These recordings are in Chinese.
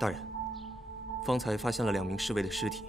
大人，方才发现了两名侍卫的尸体，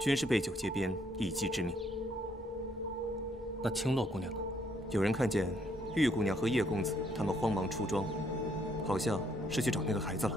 均是被九节鞭一击致命。那青洛姑娘呢？有人看见玉姑娘和叶公子他们慌忙出庄，好像是去找那个孩子了。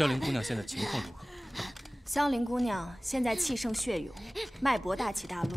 香菱姑娘现在情况如何？香菱姑娘现在气盛血涌，脉搏大起大落，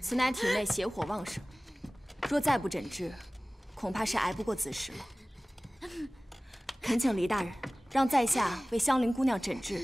此乃体内邪火旺盛，若再不诊治，恐怕是挨不过子时了。恳请黎大人让在下为香菱姑娘诊治。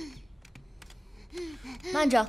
慢着。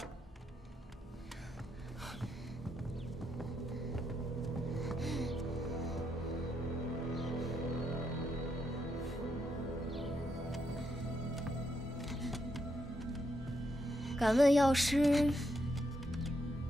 敢问药师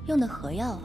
用的何药啊？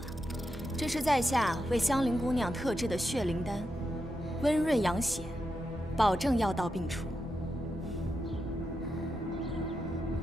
这是在下为香菱姑娘特制的血灵丹，温润养血，保证药到病除。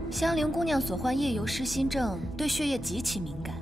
香菱姑娘所患夜游失心症，对血液极其敏感。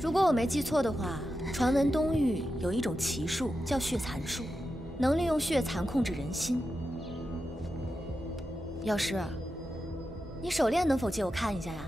如果我没记错的话，传闻东域有一种奇术叫血蚕术，能利用血蚕控制人心。药师。你手链能否借我看一下呀？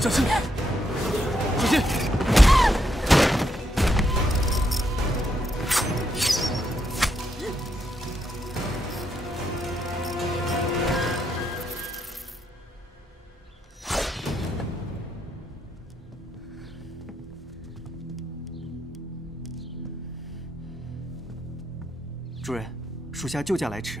主人，属下救驾来迟。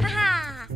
哈哈，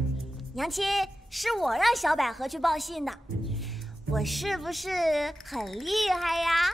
娘亲，是我让小百合去报信的，我是不是很厉害呀？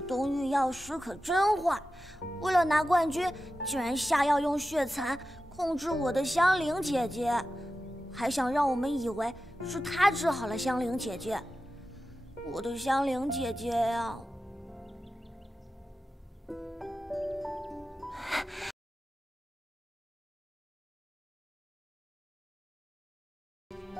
东域药师可真坏，为了拿冠军，竟然下药用血残控制我的香菱姐姐，还想让我们以为是他治好了香菱姐姐。我的香菱姐姐呀！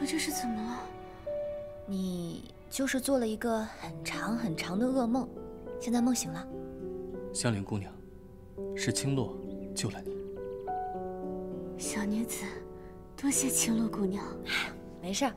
我这是怎么了？你。就是做了一个很长很长的噩梦，现在梦醒了。香菱姑娘，是青洛救了你。小女子，多谢青洛姑娘。没事。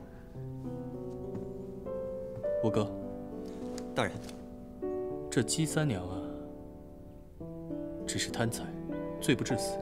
五哥，大人，这姬三娘啊，只是贪财，罪不至死，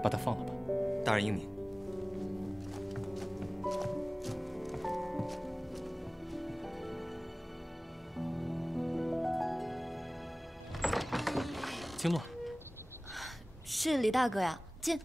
把她放了吧。大人英明。青洛，是李大哥呀，进。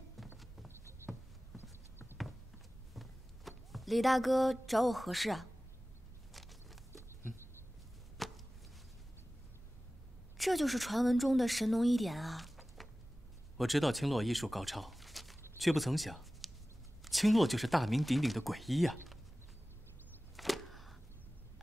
李大哥找我何事啊？嗯，这就是传闻中的神农一点啊。我知道青洛医术高超，却不曾想，青洛就是大名鼎鼎的鬼医呀。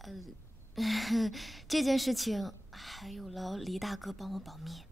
呃，这件事情。还有劳李大哥帮我保密，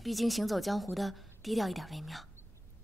毕竟行走江湖的，低调一点为妙。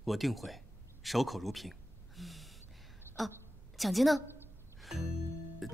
我定会，守口如瓶。哦，奖金呢？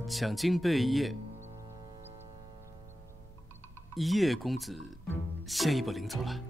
奖金被叶叶公子先一步领走了。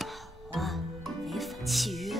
好啊，违反契约，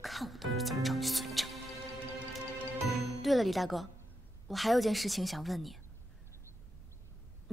看我等会儿怎么找你算账。对了，李大哥，我还有件事情想问你。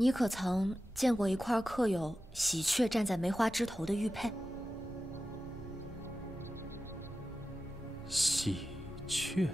你可曾见过一块刻有“喜鹊站在梅花枝头”的玉佩？喜鹊，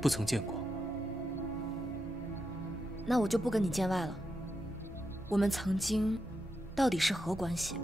不曾见过。那我就不跟你见外了。我们曾经到底是何关系？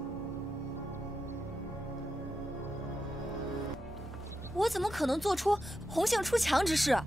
我怎么可能做出红杏出墙之事？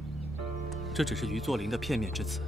这只是于作霖的片面之词。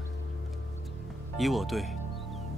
以我对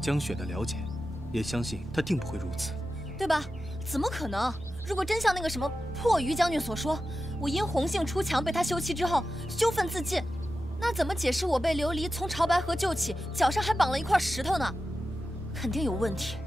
江雪的了解，也相信她定不会如此，对吧？怎么可能？如果真像那个什么破鱼将军所说，我因红杏出墙被他休妻之后羞愤自尽，那怎么解释我被琉璃从潮白河救起，脚上还绑了一块石头呢？肯定有问题，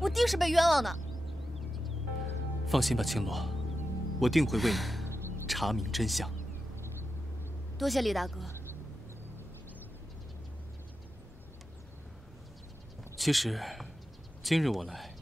我定是被冤枉的。放心吧，青罗，我定会为你查明真相。多谢李大哥。其实，今日我来，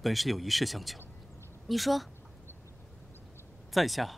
本是有一事相求。你说。在下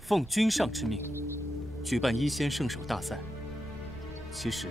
奉君上之命，举办医仙圣手大赛，其实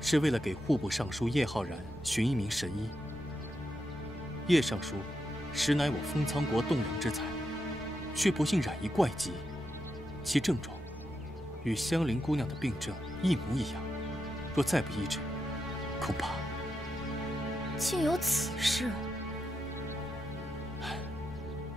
是为了给户部尚书叶浩然寻一名神医。叶尚书实乃我封苍国栋梁之才，却不幸染一怪疾，其症状与香菱姑娘的病症一模一样。若再不医治，恐怕竟有此事。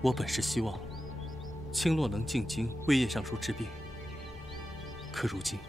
我本是希望青洛能进京为叶尚书治病，可如今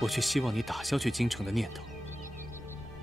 我却希望你打消去京城的念头。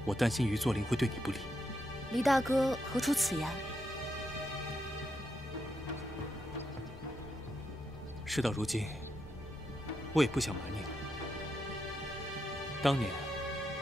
我担心于作霖会对你不利。李大哥何出此言？事到如今，我也不想瞒你了。当年，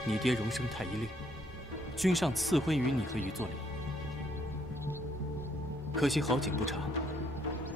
你爹荣升太医令，君上赐婚于你和于作霖。可惜好景不长，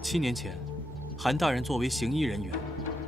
七年前，韩大人作为行医人员，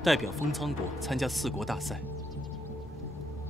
代表封苍国参加四国大赛，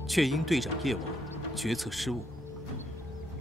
却因队长叶王决策失误，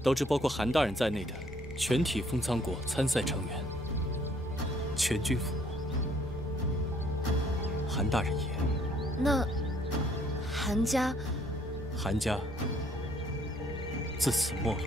导致包括韩大人在内的全体封苍国参赛成员全军覆没。韩大人也那。韩家，韩家自此没落。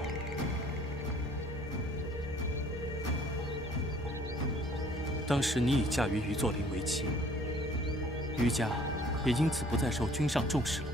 当时你已嫁于于作霖为妻，于家也因此不再受君上重视了。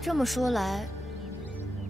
这么说来，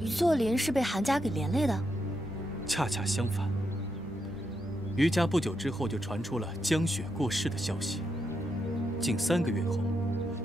于作霖是被韩家给连累的？恰恰相反，于家不久之后就传出了江雪过世的消息。仅三个月后，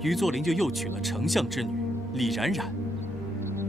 于作霖就又娶了丞相之女。李冉冉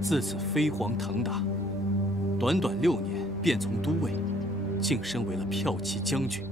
自此飞黄腾达，短短六年便从都尉晋升为了骠骑将军。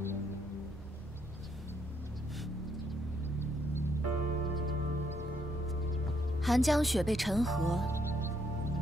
寒江雪被沉河，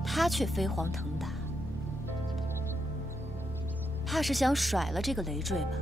他却飞黄腾达，怕是想甩了这个累赘吧？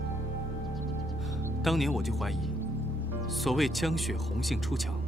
当年我就怀疑，所谓江雪红杏出墙。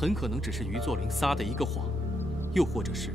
很可能只是于作霖撒的一个谎，又或者是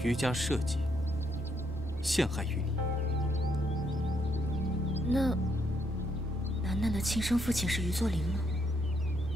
于家设计陷害于你。那楠楠的亲生父亲是于作霖吗？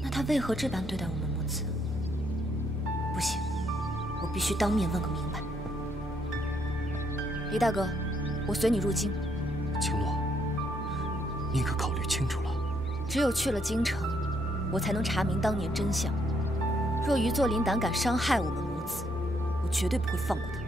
那他为何这般对待我们母子？不行，我必须当面问个明白。李大哥，我随你入京。青洛，你可考虑清楚了？只有去了京城。我才能查明当年真相。若于作霖胆敢伤害我们母子，我绝对不会放过他。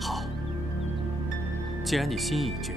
好，既然你心意已决，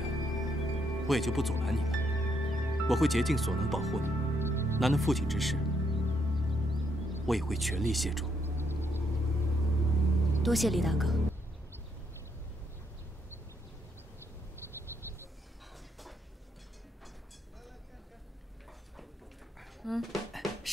我也就不阻拦你了。我会竭尽所能保护你。楠楠父亲之事，我也会全力协助。多谢李大哥。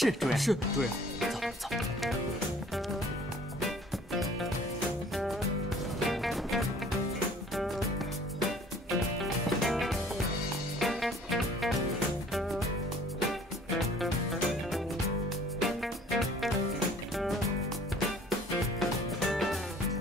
是主任。是主任。走走。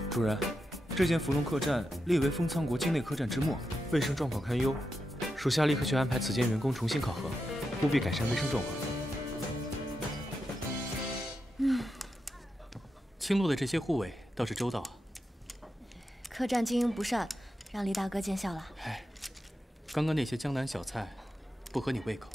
主任，这间芙蓉客栈列为封仓国境内客栈之末，卫生状况堪忧，属下立刻去安排此间员工重新考核，务必改善卫生状况。青洛的这些护卫倒是周到啊。客栈经营不善，让黎大哥见笑了。哎，刚刚那些江南小菜不合你胃口，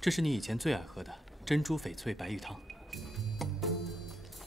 这是你以前最爱喝的珍珠翡翠白玉汤，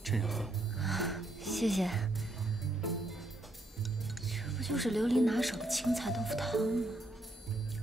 趁热喝。谢谢。这不就是琉璃拿手的青菜豆腐汤吗？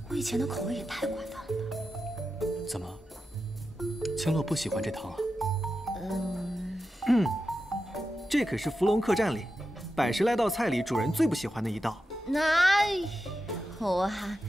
我以前的口味也太寡淡了吧。怎么，青洛不喜欢这汤啊？嗯，这可是伏龙客栈里百十来道菜里主人最不喜欢的一道。哪有啊？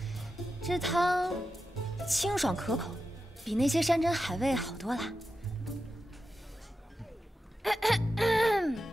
这汤清爽可口，比那些山珍海味好多了。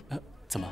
呃，怎么，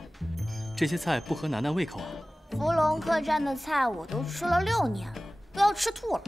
这些菜不合楠楠胃口啊？伏龙客栈的菜我都吃了六年了，都要吃吐了，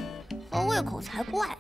合胃口才怪。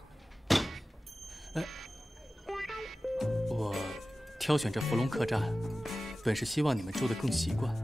我挑选这伏龙客栈，本是希望你们住得更习惯，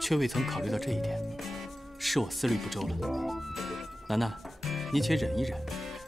却未曾考虑到这一点，是我思虑不周了。楠楠，你且忍一忍，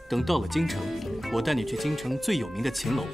等到了京城，我带你去京城最有名的秦楼，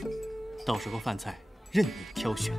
到时候饭菜任你挑选，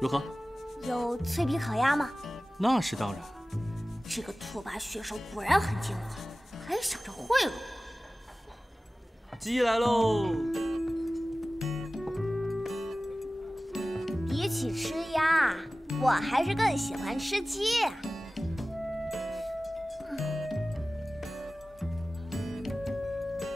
如何？有脆皮烤鸭吗？那是当然。这个拓跋血手果然很奸猾，还想着贿赂我。鸡来喽！比起吃鸭，我还是更喜欢吃鸡。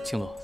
青洛，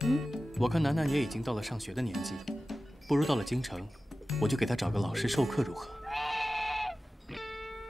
嗯，我看楠楠也已经到了上学的年纪，不如到了京城，我就给她找个老师授课，如何？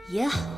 也好，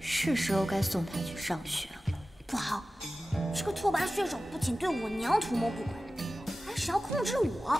是时候该送他去上学了。不好，这个拓跋血手不仅对我娘图谋不轨，还想要控制我。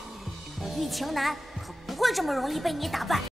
我玉晴南可不不会这么容易被你打败。